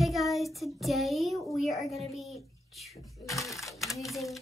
Hey guys, today we are going to be using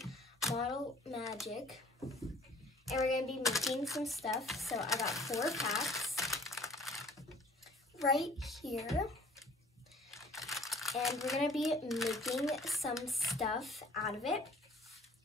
Model Magic and we're going to be making some stuff. So I got four packs right here and we're going to be making some stuff out of it.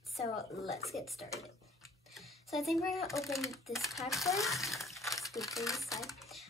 So let's get started. So I think we're going to open this pack first.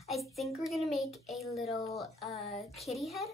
I think we're going to make a little uh, kitty head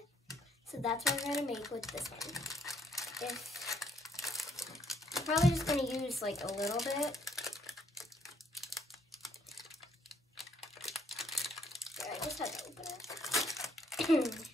so that's what I'm going to make with this one. If I'm probably just going to use like a little bit. I just had to open it.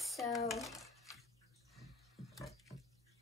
so,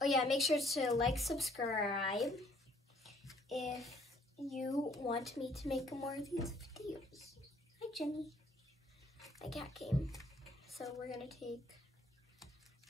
oh yeah, make sure to like, subscribe if you want me to make more of these videos. Hi, Jenny. My cat came. So we're gonna take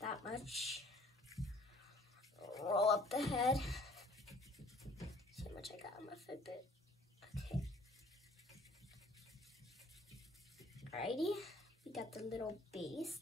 that much, roll up the head. See how much I got on my Fitbit. Okay. Alrighty, we got the little base.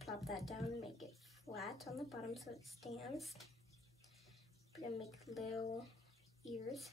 Plop that down and make it flat on the bottom so it stands. We're gonna make little ears.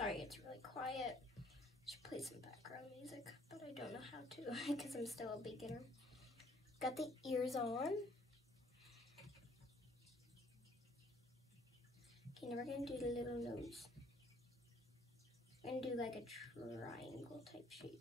Sorry, it's really quiet. I should play some background music, but I don't know how to because I'm still a beginner. Got the ears on. Okay, now we're gonna do the little nose. I'm gonna do like a triangle type shape.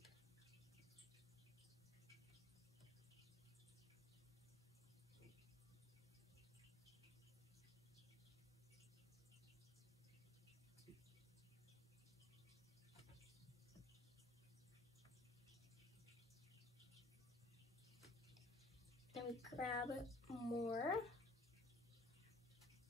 We grab more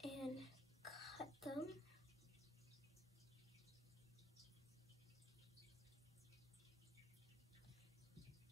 and cut them.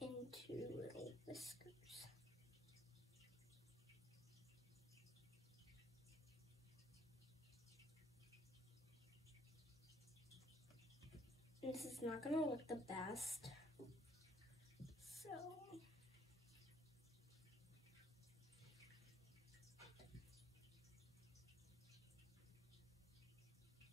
into little whiskers. This is not going to look the best. So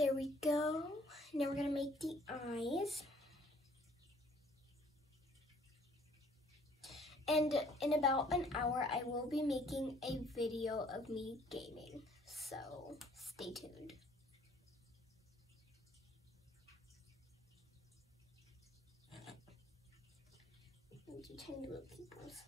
There we go. Now we're gonna make the eyes. And in about an hour, I will be making a video of me gaming. So stay tuned. Do tiny little peoples.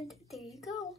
And there you go.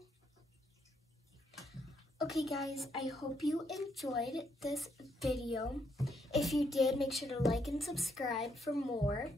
Okay guys, I hope you enjoyed this video. If you did, make sure to like and subscribe for more.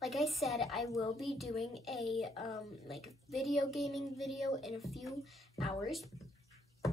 Like I said, I will be doing a um, like video gaming video in a few hours.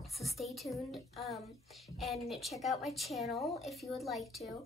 So stay tuned um, and check out my channel if you would like to.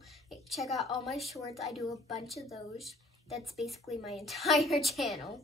Check out all my shorts. I do a bunch of those. That's basically my entire channel.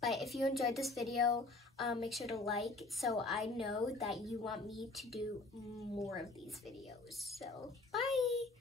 But if you enjoyed this video, um, make sure to like so I know that you want me to do more of these videos. So, bye!